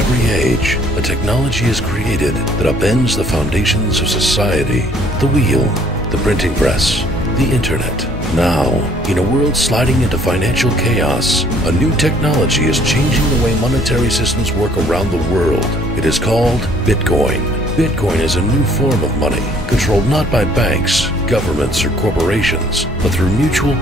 every age, a technology is created that upends the foundations of society. The wheel, the printing press, the internet. Now, in a world sliding into financial chaos, a new technology is changing the way monetary systems work around the world. It is called Bitcoin. Bitcoin is a new form of money, controlled not by banks, governments, or corporations, but through mutual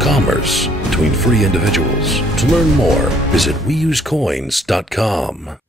commerce between free individuals. To learn more, visit weusecoins.com.